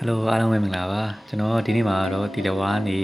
ဟယ်လိုအားလုံးပဲမင်္ဂလာပါကျွန်တော်ဒီနေ့မှာတော့တီလဝါနေ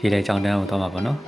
ရေထဲကြောင်တန်းကိုသွားမှာပေါ့နော်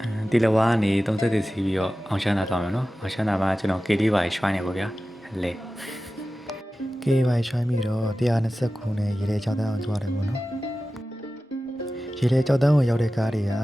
အမ်တီလဝါနေ30စီပြီးတော့အောင်ရှမ်းသာသွားမှာနော်အောင်ရှမ်းသာမှာကျွန်တော် KD ပါရွှိုင်းနေပေါ့ဗျာလေကေးပိုင်းရွှိုင်းပြီးတော့120ခုနဲ့ရေထဲကြောက်တန်းအောင်သွားတယ်ပေါ့နော်ရေထဲကြောက်တန်းကိုရောက်တဲ့ကားတွေက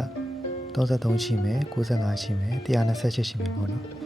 33ရှိမယ်95ရှိမယ်128ရှိမယ်ပေါ့နော်အမ်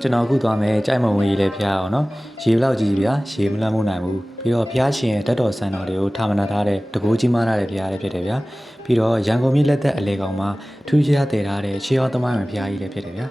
ကျွန်တော်အခုသွားမယ်ကြိုက်မဝင်ရေလေဖျားအောင်နော်ရေဘလောက်ကြီးဗျာရေမလန်းမနိုင်ဘူးပြီးတော့ဖျားရှင်ရဲ့တက်တော်ဆန်တော်တွေကိုထာမနာထားတဲ့တကိုးကြီးမားထားတဲ့ဖျားလေးဖြစ်တယ်ဗျာပြီးတော့ရန်ကုန်မြို့လက်သက်အလေကောင်မှာထူးခြားတည်ထားတဲ့ခြေရောသမိုင်းဝင်ဖျားကြီးလေးဖြစ်တယ်ဗျာ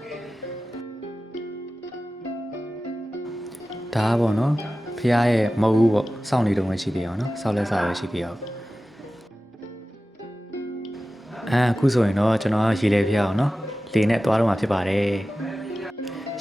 ဒါကပေါ့နော်ဖះရဲ့မဟုတ်ဘူးပေါ့စောင့်နေတုံးပဲရှိသေးအောင်နော်စောက်လက်စားပဲရှိသေးအောင်အဲအခုဆိုရင်တော့ကျွန်တော်ရေလေဖះအောင်နော်လေနဲ့သွားတော့မှာဖြစ်ပါတယ်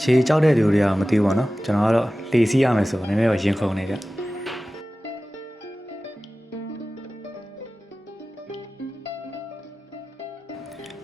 ရေကြောက်တဲ့လူတွေကမသိဘူးပေါ့နော်ကျွန်တော်ကတော့လေစီးရမယ်ဆိုတော့နည်းနည်းတော့ရင်ခုန်နေကြ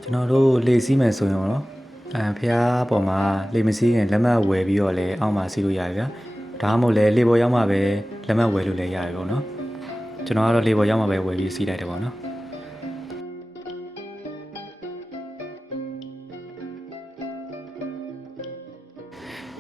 ကျွန်တော်တို့လေစီးမယ်ဆိုရင်တော့အဲဖះပေါ်မှာလေမစီးရင်လက်မှတ်ဝယ်ပြီးတော့လည်းအောက်မှာစီးလို့ရတယ်ဗျာဒါမှမဟုတ်လည်းလေပေါ်ရောက်မှပဲလက်မှတ်ဝယ်လို့လည်းရတယ်ပေါ့နော်ကျွန်တော်ကတော့လေပေါ်ရောက်မှပဲဝယ်ပြီးစီးလိုက်တယ်ပေါ့နော်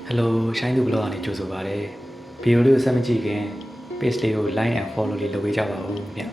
ဟယ်လိုရှိုင်းသူဘလော့ကနေကြိုဆိုပါရစေဗီဒီယိုလေးကိုဆက်မကြည့်ခင် page လေးကို like and follow လေးလုပ်ပေးကြပါဦးမြတ်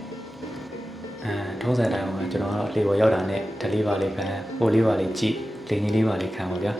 အဲထုံးစံတိုင်းကကျွန်တော်ကတော့လေပေါ်ရောက်တာနဲ့ဓလေးပါလေးခံပိုလေးပါလေးကြည့်လင်းကြီးလေးပါလေးခံပါဗျာ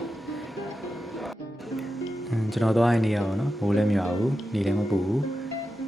อืมကျွန်တော်သွားရနေရပါတော့မိုးလည်းမရဘူးနေလည်းမပူဘူး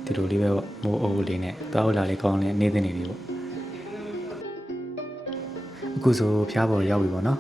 ဒီလိုလေးပဲပေါ့မိုးအုပ်လေးနဲ့သွားလာလေးကောင်းလေးနေတဲ့နေလေးပေါ့အခုဆိုဖျားပေါ်ရောက်ပြီပေါ့နော်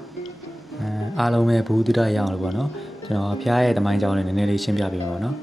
အဲအားလုံးပဲဘူးတုဒ္ဒရအောင်လို့ပေါ့နော် ကျွန်တော်ဖျားရဲ့တမိုင်းကြောင်းလေးနည်းနည်းလေးရှင်းပြပေးပါပေါ့နော်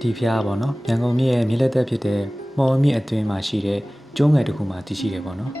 ဒီဖျားပေါ့နော်ပြန်ကုန်မြစ်ရဲ့မြေလက်သက်ဖြစ်တဲ့မော်မြစ်အတွင်းမှာရှိတဲ့ကျုံးငယ်တစ်ခုမှာတည်ရှိတယ်ပေါ့နော်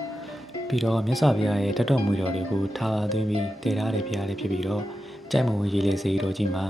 ပြီးတော့မြတ်စွာဘုရားရဲ့တတ်တော်မူတော်တွေကိုထားသွင်းပြီးတည်ထားတဲ့ဖျားလေးဖြစ်ပြီးတော့ကြိုက်မဝင်ရေးလေးစေတော်ကြီးမှာ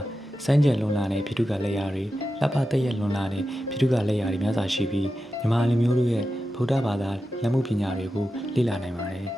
စမ်းကြယ်လွန်လာတဲ့ဖြစ်ထုကလက်ရာတွေလက်ဖတ်သက်ရက်လွန်လာတဲ့ဖြစ်ထုကလက်ရာတွေများစွာရှိပြီးမြမလူမျိုးတို့ရဲ့ဗုဒ္ဓဘာသာလက်မှုပညာတွေကိုလေ့လာနိုင်ပါတယ်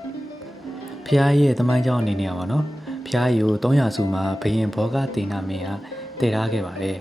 ဖះရဲ့တမိုင်းကြောင်းအနေနဲ့ပါနော် ဖះရီကို300စုမှာဘယင်ဘောဂတေနာမင်းဟာတည်ထားခဲ့ပါတယ်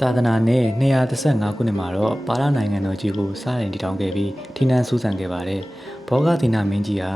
တာသနာနဲ့235ခုနှစ်မှာတော့ပါရနိုင်ငံတော်ကြီးကိုစတင်တည်ထောင်ခဲ့ပြီးထိနှန်းစူးစမ်းခဲ့ပါတယ်ဘောဂတေနာမင်းကြီးဟာ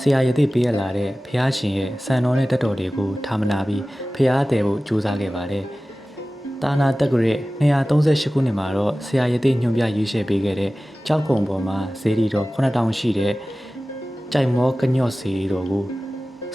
ဆရာရည်သိပေးရလာတဲ့ဖះရှင်ရဲ့စံတော်နဲ့တက်တော်တွေကိုထားမနာပြီးဖះအတယ်ဖို့ကြိုးစားခဲ့ပါတယ်တာနာတက်ကရက်238ခုနှစ်မှာတော့ဆရာရည်သိညွှန်ပြရေးရှင်းပေးခဲ့တဲ့ကြောက်ကုံပေါ်မှာဇေဒီတော်9000ရှိတဲ့ကြိုက်မောကညော့စီတော်ကို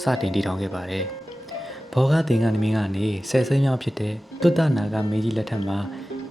စတင်တည်ထောင်ခဲ့ပါတယ်။ဘောဂတင်ကနေမင်းကနေဆယ်စိမ်းမြောက်ဖြစ်တဲ့တုတ္တနာကမင်းကြီးလက်ထက်မှာ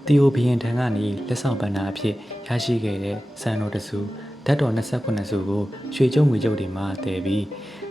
တီယိုဘီရင်ထံကနေလက်ဆောင်ပန္နာအဖြစ်ရရှိခဲ့တဲ့စံတော်တစုဓာတ်တော်29စုကိုရွှေကျုံငွေကျုပ်တွေမှာတည်ပြီး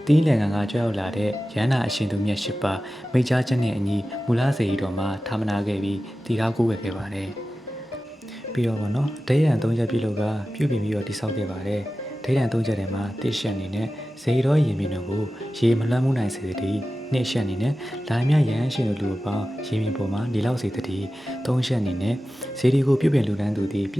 တီးလန်ကန်ကကြွရောက်လာတဲ့ရဟန္တာအရှင်သူမြတ်ရှိပါမိကြားချက်နဲ့အညီမူလစေရီတော်မှာထာမနာခဲ့ပြီးတည်ထားကိုးဝယ်ခဲ့ပါတယ်။ပြီးတော့ဗောနော်ဒိဋ္ဌံ၃ချက်ပြုလုပ်ကပြုပြင်ပြီးတော့တိဆောက်ခဲ့ပါတယ် ဒိဋ္ဌံ၃ချက်ထဲမှာတိရှက်အနေနဲ့ဇေရောရင်မြင်တို့ကိုရေမလွှမ်းမှုနိုင်စေတည်းနှစ်ရှက်အနေနဲ့လာမြရဟန်းရှင်တို့လူအပေါင်းရင်မြင်ပေါ်မှာနေလောက်စေတည်းသုံးရှက်အနေနဲ့ဇေဒီကိုပြုပြင်လူတန်းသူသည်ပြ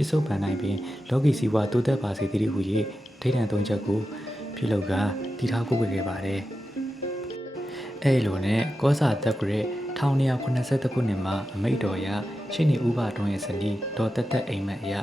စ္ဆုတ်ပန်နိုင်ပင်လောကီစီဝါတိုးတက်ပါစေတည်းဟု၍ဒိဋ္ဌံ၃ချက်ကိုပြုလုပ်ကတည်ထားကိုးဝယ်ခဲ့ပါတယ်အဲ့လိုနဲ့ကောစာတက်ဂရက်1983ခုနှစ်မှာအမိတ်တော်ရရှင်းနေဥပတွန်းရဲ့ဇနီးဒေါ်တက်တက်အိမ်မက်အရ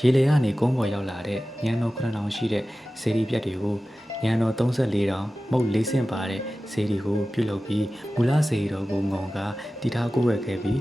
ရေလေကနေကုန်းပေါ်ရောက်လာတဲ့ညံတော်9000ရှိတဲ့ဇေဒီပြက်တွေကိုညံတော်34တောင်မုတ်၄ဆင့်ပါတဲ့ဇေဒီကိုပြုတ်လုပ်ပြီးမူလဇေဒီတော်ကိုငုံကတီထားကိုဝယ်ခဲ့ပြီး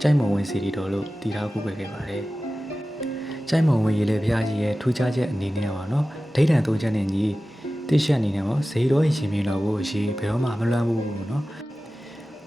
ကြိုက်မုံဝင်ဇေဒီတော်လို့တီထားကိုဝယ်ခဲ့ပါတယ်ကြိုက်မုံဝင်ရေလေဖျားကြီးရဲ့ထူးခြားချက်အနေနဲ့ပါနော်ဒိဋ္ဌံသုံးချက်နဲ့ညီတိရှက်အနေနဲ့ပေါ့ဇေဒီတော်ရဲ့ရှင်မြင်တော်ကိုရေဘယ်တော့မှမလွမ်းဘူးနော်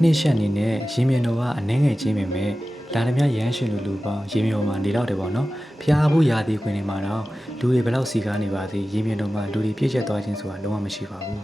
နှိမ့်ဆက်အနေနဲ့ရင်မြင်တော်ကအနှဲငယ်ချင်းပင်မဲ့ လာသမျှရမ်းရှင်လူလူပေါင်းရင်မြင်တော်မှာနေတော့တယ်ပေါ့နော်ဖျားဖို့ရာသီခွင်တွေမှာတော့လူတွေဘယ်လောက်စီကားနေပါစေရင်မြင်တော်မှာလူတွေပြည့်ကျက်သွားခြင်းဆိုတာလုံးဝမရှိပါဘူး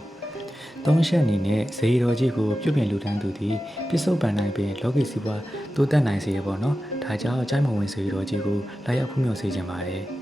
သုံးချက်အနေနဲ့ဇေဒီတော်ကြီးကိုပြုပြင်လူတန်းသူသည်ပြစ္ဆုတ်ပန်နိုင်ပင်လောကီစီပွားတိုးတက်နိုင်စေရပေါ့နော်ဒါကြောင့်အကြိုက်မဝင်ဇေဒီတော်ကြီးကိုလာရောက်ဖူးမြော်စေခြင်းပါတယ်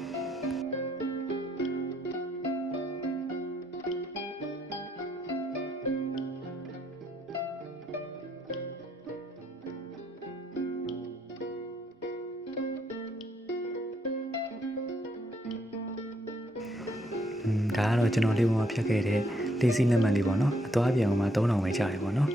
ဒါကတော့ကျွန်တော်လေးပေါ်မှာဖြတ်ခဲ့တဲ့လေးစီးလက်မှတ်လေးပေါ့နော်အသွားပြန်အောင်မှာ3000ပဲကြာတယ်ပေါ့နော်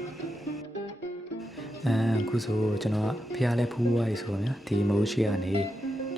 အဲအခုဆိုကျွန်တော်ကဖះလဲဖူးသွားပြီဆိုတော့ဗျာဒီမိုးရှိကနေ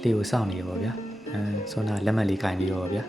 လေကိုစောင့်နေရပါဗျာအဲဆိုတော့လက်မှတ်လေးကင်ပြီးတော့ဗျာ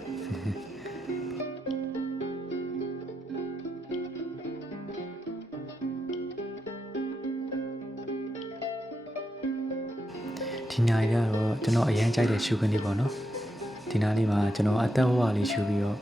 ဒီနာရီကတော့ကျွန်တော်အရန်ကြိုက်တဲ့ရှူခင်းလေးပေါ့နော် ဒီနားလေးမှာကျွန်တော်အသက်ဟောလေးရှူပြီးတော့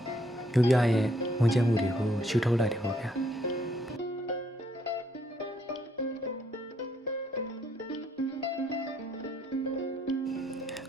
မျိုးပြရဲ့ဝင်ကျက်မှုတွေကိုရှူထုတ်လိုက်တယ်ပေါ့ဗျာ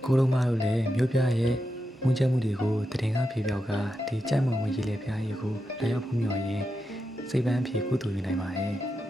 ကိုလုံးမတို့လည်းမြို့ပြရဲ့မွန်းချက်မှုတွေကိုတည်ငါဖြေပြောက်ကဒီကြိုက်မုံဝင်ရေလေပြားရေကိုလက်ရောက်ဖူးမြော်ရင်စိတ်ပန်းဖြေကုသိုလ်ယူနိုင်ပါတယ်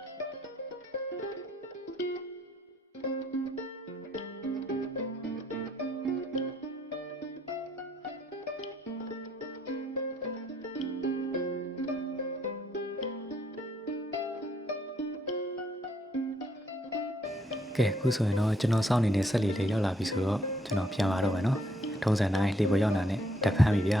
ကဲအခုဆိုရင်တော့ကျွန်တော်စောင့်နေတဲ့ဆက်လီလေးရောက်လာပြီဆိုတော့ကျွန်တော်ပြန်လာတော့မယ်နော်ထုံးစံတိုင်းလေပေါ်ရောက်လာနဲ့တက်ဖမ်းပြီဗျာ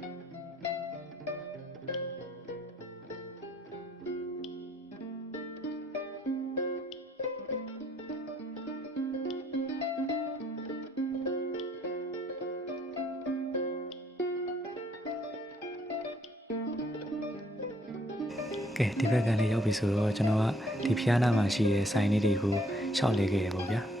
ကဲဒီဘက်ကလေးရောက်ပြီဆိုတော့ကျွန်တော်ကဒီဖျားနာမှာရှိတဲ့ဆိုင်လေးတွေကိုရှောက်လေခဲ့တယ်ပေါ့ဗျာ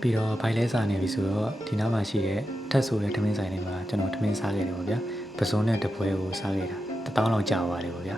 ပြီးတော့ဘိုင်လဲစာနေပြီဆိုတော့ဒီနားမှာရှိတဲ့ထက်ဆိုတဲ့ထမင်းဆိုင်တွေမှာကျွန်တော်ထမင်းစားခဲ့တယ်ပေါ့ဗျာပစုံနဲ့တပွဲကိုစားခဲ့တာတစ်တောင်းလောက်ကြာသွားတယ်ပေါ့ဗျာ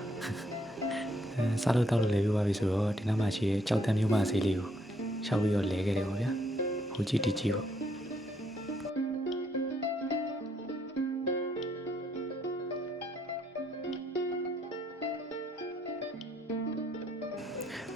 အဲစားလို့တောက်လို့လဲပြပါပြီဆိုတော့ဒီနားမှာရှိတဲ့ကြောက်တန်းမျိုးမဈေးလေးကိုရှောက်ပြီးတော့လဲခဲ့တယ်ပေါ့ဗျာဟိုကြည့်တီကြည့်ပေါ့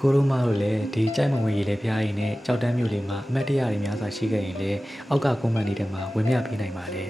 ကိုရိုမာတို့လည်းဒီကြိုက်မဝင်ရည်လေဖျားရည်နဲ့ကြောက်တန်းမျိုးလေးမှာအမတ်တရတွေများစွာရှိခဲ့ရင်လည်းအောက်ကကွန်မန့်နေတဲ့မှာဝင်မြပေးနိုင်ပါလေ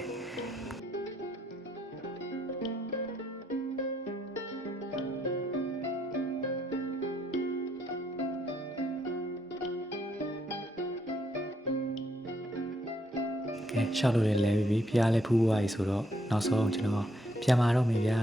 ကဲရှောက်လို့လည်းလဲပြီးပြီဖျားလည်းဖူးသွားပြီဆိုတော့နောက်ဆုံးကျွန်တော်ပြန်มาတော့မယ်ဗျာ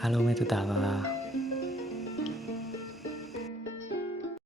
အားလုံးပဲတက်တာပါ